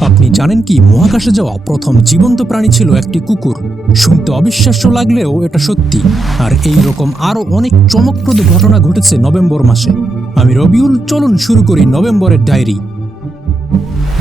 আপনি জানেন কি, মহাকাশে যাওয়া প্রথম জীবন্ত প্রাণী ছিল একটি কুকুর। শুনতে অবিশ্বাস্য লাগলেও এটা সত্যি। আর এই রকম আরও অনেক চমকপ্রদ ঘটনা ঘটেছে নভেম্বর মাসে। আমি রবিউল, চলুন শুরু করি নভেম্বরের ডায়েরি।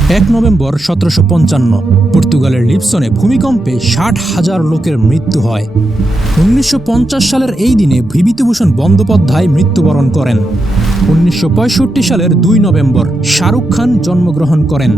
এক নভেম্বর সতেরোশো পঞ্চান্ন, পর্তুগালের লিপসনে ভূমিকম্পে ষাট হাজার লোকের মৃত্যু হয়। উনিশশো পঞ্চাশ সালের এই দিনে বিভূতিভূষণ বন্দ্যোপাধ্যায় মৃত্যুবরণ করেন। উনিশশো পঁয়ষট্টি সালের দুই নভেম্বর শাহরুখ খান জন্মগ্রহণ করেন।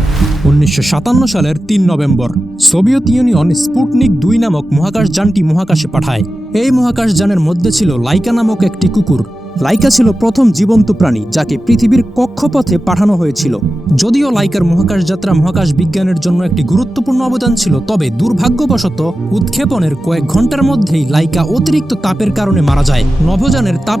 উনিশশো সাতান্ন সালের তিন নভেম্বর। সোভিয়েত ইউনিয়ন স্পুটনিক দুই নামক মহাকাশযানটি মহাকাশে পাঠায়। এই মহাকাশযানের মধ্যে ছিল লাইকা নামক একটি কুকুর। লাইকা ছিল প্রথম জীবন্ত প্রাণী যাকে পৃথিবীর কক্ষপথে পাঠানো হয়েছিল। যদিও লাইকার মহাকাশ যাত্রা মহাকাশ বিজ্ঞানের জন্য একটি গুরুত্বপূর্ণ অবদান ছিল, তবে দুর্ভাগ্যবশত উৎক্ষেপণের কয়েক ঘণ্টার মধ্যেই লাইকা অতিরিক্ত তাপের কারণে মারা যায়। নভোযানের তাপ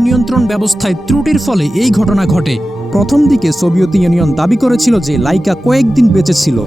নিয়ন্ত্রণ ব্যবস্থায় ত্রুটির ফলে এই ঘটনা ঘটে। প্রথম দিকে সোভিয়েত ইউনিয়ন দাবি করেছিল যে লাইকা কয়েকদিন বেঁচে ছিল।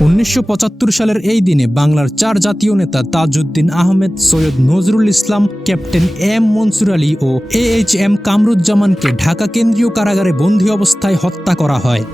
উনিশশো পঁচাত্তর সালের এই দিনে বাংলার চার জাতীয় নেতা তাজউদ্দিন আহমেদ, সৈয়দ নজরুল ইসলাম, ক্যাপ্টেন এম মনসুর আলী ও এ এইচ এম কামরুজ্জামানকে ঢাকা কেন্দ্রীয় কারাগারে বন্দী অবস্থায় হত্যা করা হয়।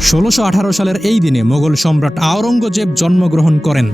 ষোলোশো সালের এই দিনে মোগল সম্রাট আওরঙ্গজেব জন্মগ্রহণ করেন।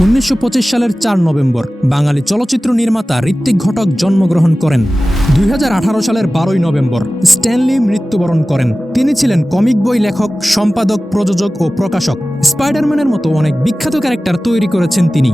উনিশশো পঁচিশ সালের চার নভেম্বর বাঙালি চলচ্চিত্র নির্মাতা ঋত্বিক ঘটক জন্মগ্রহণ করেন। দুই হাজার আঠারো সালের বারোই নভেম্বর স্ট্যানলি মৃত্যুবরণ করেন। তিনি ছিলেন কমিক বই লেখক, সম্পাদক, প্রযোজক ও প্রকাশক। স্পাইডারম্যানের মতো অনেক বিখ্যাত ক্যারেক্টার তৈরি করেছেন তিনি।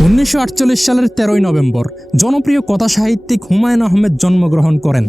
উনিশশো আটচল্লিশ সালের তেরোই নভেম্বর জনপ্রিয় কথা সাহিত্যিক হুমায়ুন আহমেদ জন্মগ্রহণ করেন।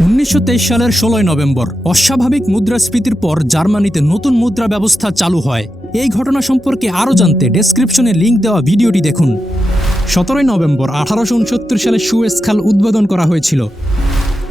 উনিশশো তেইশ সালের ষোলোই নভেম্বর অস্বাভাবিক মুদ্রাস্ফীতির পর জার্মানিতে নতুন মুদ্রা ব্যবস্থা চালু হয়। এই ঘটনা সম্পর্কে আরও জানতে ডেসক্রিপশনে লিঙ্ক দেওয়া ভিডিওটি দেখুন। সতেরোই নভেম্বর আঠারোশো উনসত্তর সালে সুয়েজ খাল উদ্বোধন করা হয়েছিল।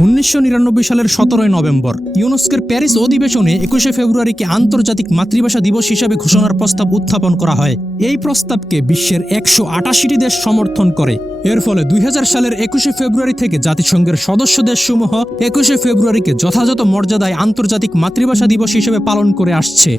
উনিশশো নিরানব্বই সালের সতেরোই নভেম্বর, ইউনেস্কের প্যারিস অধিবেশনে একুশে ফেব্রুয়ারিকে আন্তর্জাতিক মাতৃভাষা দিবস হিসাবে ঘোষণার প্রস্তাব উত্থাপন করা হয়। এই প্রস্তাবকে বিশ্বের একশো আটাশিটি দেশ সমর্থন করে। এর ফলে দুই হাজার সালের একুশে ফেব্রুয়ারি থেকে জাতিসংঘের সদস্য দেশসমূহ একুশে ফেব্রুয়ারিকে যথাযথ মর্যাদায় আন্তর্জাতিক মাতৃভাষা দিবস হিসেবে পালন করে আসছে।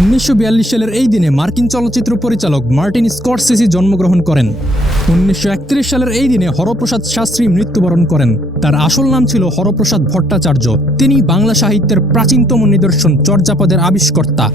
উনিশশো বিয়াল্লিশ সালের এই দিনে মার্কিন চলচ্চিত্র পরিচালক মার্টিন স্কটসেসি জন্মগ্রহণ করেন। উনিশশো একত্রিশ সালের এই দিনে হরপ্রসাদ শাস্ত্রী মৃত্যুবরণ করেন। তার আসল নাম ছিল হরপ্রসাদ ভট্টাচার্য। তিনি বাংলা সাহিত্যের প্রাচীনতম নিদর্শন চর্যাপদের আবিষ্কর্তা।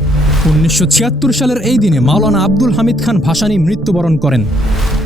উনিশশো ছিয়াত্তর সালের এই দিনে মাওলানা আব্দুল হামিদ খান ভাসানী মৃত্যুবরণ করেন।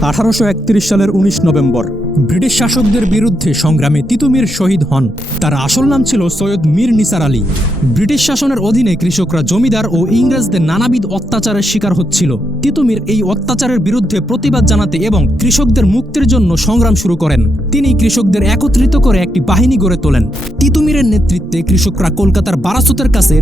আঠারোশো একত্রিশ সালের উনিশ নভেম্বর। ব্রিটিশ শাসকদের বিরুদ্ধে সংগ্রামে তিতুমির শহীদ হন। তার আসল নাম ছিল সৈয়দ মীর নিসার আলী। ব্রিটিশ শাসনের অধীনে কৃষকরা জমিদার ও ইংরেজদের নানাবিধ অত্যাচারের শিকার হচ্ছিল। তিতুমির এই অত্যাচারের বিরুদ্ধে প্রতিবাদ জানাতে এবং কৃষকদের মুক্তির জন্য সংগ্রাম শুরু করেন। তিনি কৃষকদের একত্রিত করে একটি বাহিনী গড়ে তোলেন। তিতুমিরের নেতৃত্বে কৃষকরা কলকাতার বারাসতের কাছে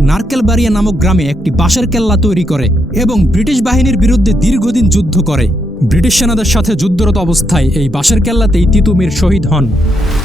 নারকেলবাড়িয়া নামক গ্রামে একটি বাঁশের কেল্লা তৈরি করে এবং ব্রিটিশ বাহিনীর বিরুদ্ধে দীর্ঘদিন যুদ্ধ করে। ব্রিটিশ সেনাদের সাথে যুদ্ধরত অবস্থায় এই বাঁশের কেল্লাতেই তিতুমির শহীদ হন।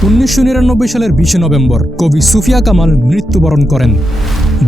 উনিশশো নিরানব্বই সালের বিশে নভেম্বর কবি সুফিয়া কামাল মৃত্যুবরণ করেন।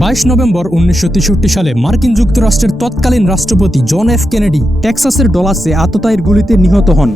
বাইশ নভেম্বর উনিশশো তেষট্টি সালে মার্কিন যুক্তরাষ্ট্রের তৎকালীন রাষ্ট্রপতি জন এফ কেনেডি টেক্সাসের ডলাসে আততায়ের গুলিতে নিহত হন।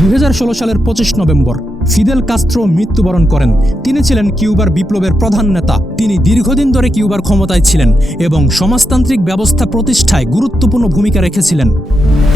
দু হাজার ষোলো সালের পঁচিশ নভেম্বর ফিদেল কাস্ত্রো মৃত্যুবরণ করেন। তিনি ছিলেন কিউবার বিপ্লবের প্রধান নেতা। তিনি দীর্ঘদিন ধরে কিউবার ক্ষমতায় ছিলেন এবং সমাজতান্ত্রিক ব্যবস্থা প্রতিষ্ঠায় গুরুত্বপূর্ণ ভূমিকা রেখেছিলেন।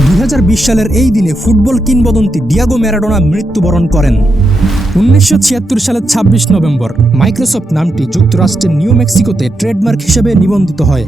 দুই হাজার বিশ সালের এই দিনে ফুটবল কিংবদন্তি ডিয়াগো ম্যারাডোনা মৃত্যুবরণ করেন। উনিশশো ছিয়াত্তর সালের ছাব্বিশ নভেম্বর, মাইক্রোসফট নামটি যুক্তরাষ্ট্রের নিউ মেক্সিকোতে ট্রেডমার্ক হিসেবে নিবন্ধিত হয়।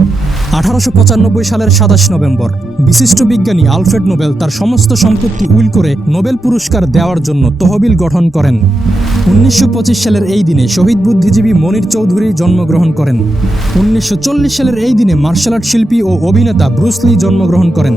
আঠারোশো পঁচানব্বই সালের সাতাশ নভেম্বর বিশিষ্ট বিজ্ঞানী আলফ্রেড নোবেল তার সমস্ত সম্পত্তি উইল করে নোবেল পুরস্কার দেওয়ার জন্য তহবিল গঠন করেন। উনিশশো পঁচিশ সালের এই দিনে শহীদ বুদ্ধিজীবী মনির চৌধুরী জন্মগ্রহণ করেন। উনিশশো চল্লিশ সালের এই দিনে মার্শাল আর্ট শিল্পী ও অভিনেতা ব্রুসলি জন্মগ্রহণ করেন।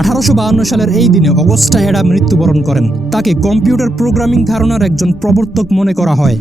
আঠারোশো সালের এই দিনে অগস্টা এডা মৃত্যুবরণ করেন। তাকে কম্পিউটার প্রোগ্রামিং ধারণার একজন প্রবর্তক মনে করা হয়।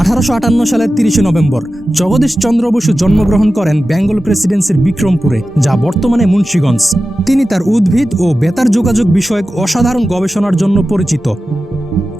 আঠারোশো আটান্ন সালের তিরিশে নভেম্বর জগদীশ চন্দ্র বসু জন্মগ্রহণ করেন বেঙ্গল প্রেসিডেন্সির বিক্রমপুরে, যা বর্তমানে মুন্সীগঞ্জ। তিনি তার উদ্ভিদ ও বেতার যোগাযোগ বিষয়ক অসাধারণ গবেষণার জন্য পরিচিত।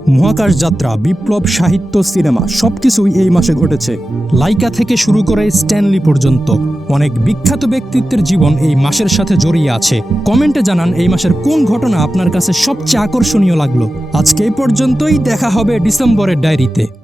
মহাকাশ যাত্রা, বিপ্লব, সাহিত্য, সিনেমা, সবকিছুই এই মাসে ঘটেছে। লাইকা থেকে শুরু করে স্ট্যানলি পর্যন্ত। অনেক বিখ্যাত ব্যক্তিত্বের জীবন এই মাসের সাথে জড়িয়ে আছে। কমেন্টে জানান, এই মাসের কোন ঘটনা আপনার কাছে সবচেয়ে আকর্ষণীয় লাগল? আজকে এই পর্যন্তই, দেখা হবে ডিসেম্বরের ডায়েরিতে।